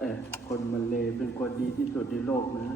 เออคนมาเลเป็นคนดีที่สุดในโลกนะ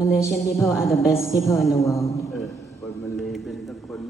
Malaysian people are the best people in the world เออคนมาเลเป็นทั้งคน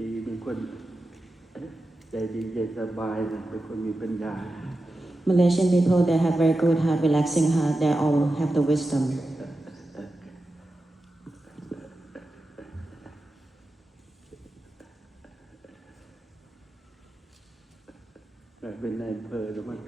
ดีเป็นคนใจดีใจสบายเป็นคนมีปัญญา Malaysian people they have very good heart relaxing heart they all have the wisdom เป็นนายเพอแต่มัน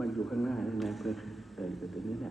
มันอยู่ข้างหน้านายเพอเออแต่ตัวนี้แหล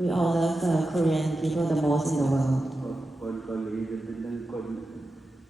We all love uh, Korean people the most in the world. คนเกาหลีจะเป็นทั้งคน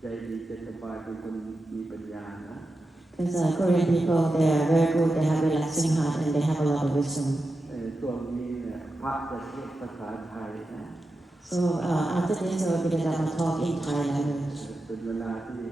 ใจดีใจสบายเป็นคนมีปัญญานะ Because uh, Korean people, they are very good. They have relaxing heart and they have a lot of wisdom. เออช่วงนี้เนี่ยพระจะเทศภาษาไทยนะ So uh, after this, there will be the Dharma talk in Thai language. เป็นเวลาที่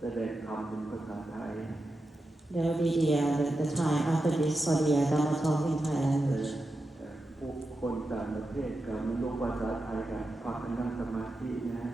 แสดงธรรมเป็นภาษาไทย There will be the, uh, the, the time after this for the uh, Dharma talk in Thai เออ language. เอ่อผู้คนต่างประเทศกับไม่รู้ภาษาไทยกันพากันนั่งสมาธินะ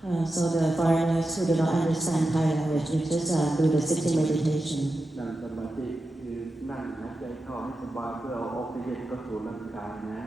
Uh, so the foreigners who do not understand Thai language, you just uh, do the sitting meditation. นั่งสมาธิคือนั่งหายใจเข้าให้สบายเพื่อเอาออกซิเจนเข้าสู่ร่างกายนะ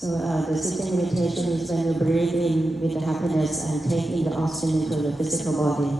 So uh, the sitting meditation is when you breathe in with the happiness and take in the oxygen into your physical body.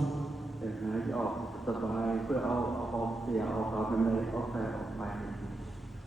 แต่หายใจออกสบายเพื่อเอาเอาออกเสียเอาคาร์บอนไดออกไซด์ออกไป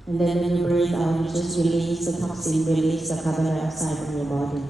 And then when you breathe out, you just release the toxin, release the carbon dioxide from your body.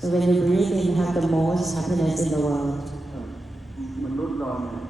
So when you breathe in, you have the most happiness in the world. มนุษย์เราเนี่ย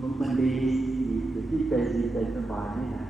มันมันดีอยู่ที่ใจดีใจสบายนี่นะ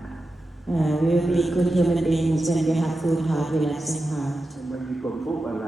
Uh, we will be good human beings when we have good heart, relaxing heart. มันมีความทุกข์อะไร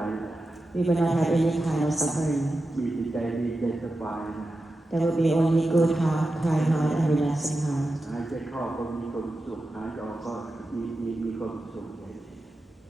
We will not have any kind of suffering. มีใจดีใจสบายนะ There will be only good heart, kind heart, and relaxing heart. หายใจเข้าก็มีความสุขหายใจออกก็มีมีมีความสุข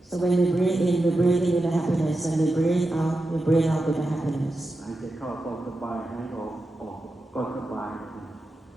So when we breathe in, we breathe in with the happiness, and we breathe out, we breathe out with the happiness. หายใจเข้าก็สบายหายใจออกออกก็สบาย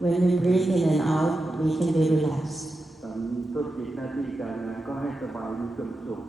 When we breathe in and out, we can be relaxed. ทำธุรกิจหน้าที่การงานก็ให้สบายมีความสุข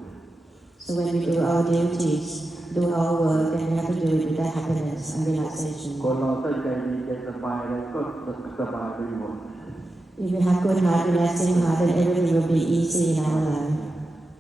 So when we do our duties, do our work, then we have to do it with the happiness and relaxation. คนเราตั้งใจดีใจสบายแล้วก็สบายไปหมด If we have good heart, relaxing heart, then everything will be easy in our life.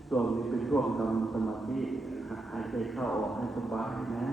ช่วงนี้เป็นช่วงทำสมาธิหายใจเข้าออกให้สบายนะ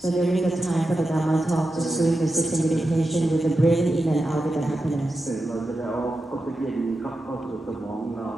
So during the time for the Dharma talk, just doing the sitting meditation with the breathing in and out with the เอ happiness. อเราจะได้เอาออกซิเจนเข้าเข้าสู่สมองเรา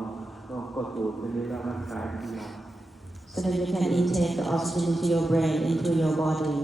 ก็ก็สู่ไปในร่างกายของเรา So that you can intake the oxygen into your brain, into your body.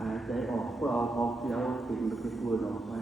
หายใจออกเพื่อเอาออกเสียวสิ่งที่เป็นฝุ่นออกไป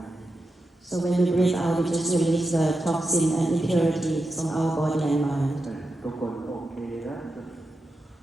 So when we breathe out, we just release the toxin and impurities from our body and mind. เออทุกคนโอเคแล้ว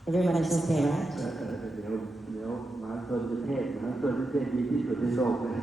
Everyone is okay, right? เออเออเดี๋ยวเดี๋ยวมหาชนประเทศมหาชนประเทศดีที่สุดในโลกเลย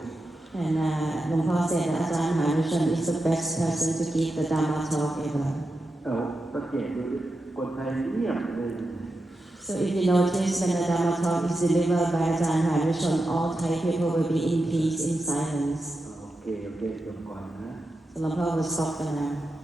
And uh, Long Pa said that Ajahn Maharishan is the best person to give the Dharma talk ever. เอา so if you notice, when the Dhamma talk is delivered by Ajahn Harishon, all Thai people will be in peace, in silence. Okay, okay, so Lord will stop now.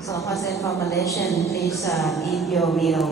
So first formulation, please uh, eat your meal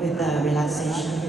with the relaxation.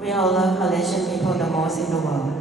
We all love Malaysian people the most in the world.